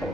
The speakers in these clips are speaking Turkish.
Muhteşem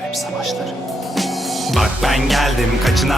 rap. Bak ben geldim kaçın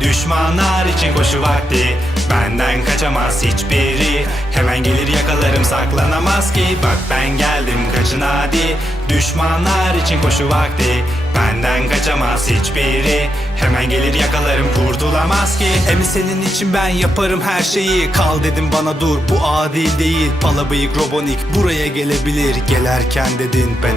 Düşmanlar için koşu vakti. Benden kaçamaz hiçbiri. Hemen gelir yakalarım saklanamaz ki. Bak ben geldim kaçın hadi? Düşmanlar için koşu vakti. Benden kaçamaz hiçbiri. Hemen gelir yakalarım kurtulamaz ki. Emi senin için ben yaparım her şeyi. Kal dedim bana dur bu adil değil. Pala bıyık robonik buraya gelebilir. Gelerken dedin ben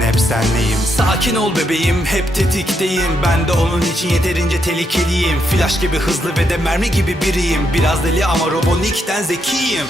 hep senleyim. Sakin ol bebeğim hep tetikteyim. Ben de onun için yeterince tehlikeliyim. Flash gibi hızlı ve de mermi gibi biriyim. Biraz deli ama robonikten zekiyim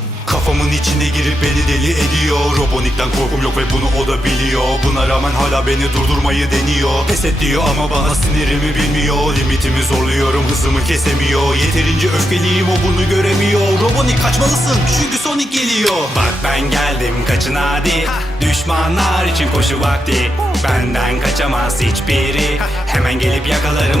Kafamın içinde girip beni deli ediyor. Robonikten korkum yok ve bunu o da biliyor. Buna rağmen hala beni durdurmayı deniyor. Pes et diyor ama bana sinirimi bilmiyor. Limitimi zorluyorum hızımı kesemiyor. Yeterince öfkeliyim o bunu göremiyor. Robonik kaçmalısın? Çünkü Sonic geliyor. Bak ben geldim kaçın hadi. Düşmanlar için koşu vakti. Benden kaçamaz hiçbiri. Hemen gelip yakalarım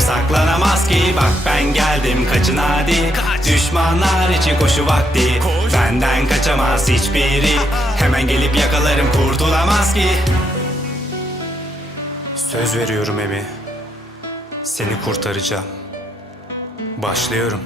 saklanamaz ki. Bak ben geldim kaçın hadi. Düşmanlar için koşu vakti. Benden kaçamaz hiçbiri. Hemen gelip yakalarım kurtulamaz ki. Söz veriyorum Emi. Seni kurtaracağım. Başlıyorum.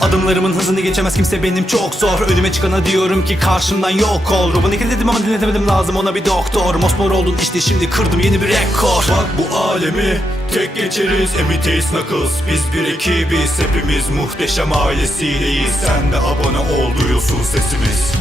Adımlarımın hızını geçemez kimse benim. Çok zor. Önüme çıkana diyorum ki karşımdan yok ol. Robonik'e dedim ama dinletemedim lazım. Ona bir doktor. Mosmor oldun işte şimdi kırdım yeni bir rekor. Bak bu alemi tek geçeriz Emiteyiz Knuckles. Biz bir ekibiz hepimiz muhteşem ailesiyleyiz. Sen de abone ol duyulsun sesimiz.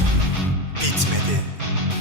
Bitmedi.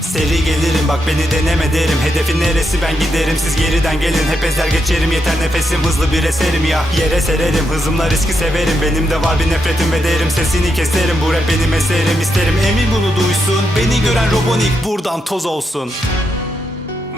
Seri gelirim bak beni deneme derim. Hedefin neresi ben giderim. Siz geriden gelin Hep ezer geçerim. Yeter nefesim hızlı bir eserim. Ya Yere sererim. Hızımla riski severim. Benim de var bir nefretim ve derim Sesini keserim bu rap benim eserim. İsterim Emin bunu duysun. Beni gören Robonik buradan toz olsun.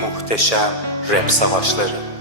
Muhteşem rap savaşları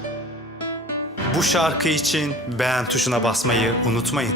Bu şarkı için beğen tuşuna basmayı unutmayın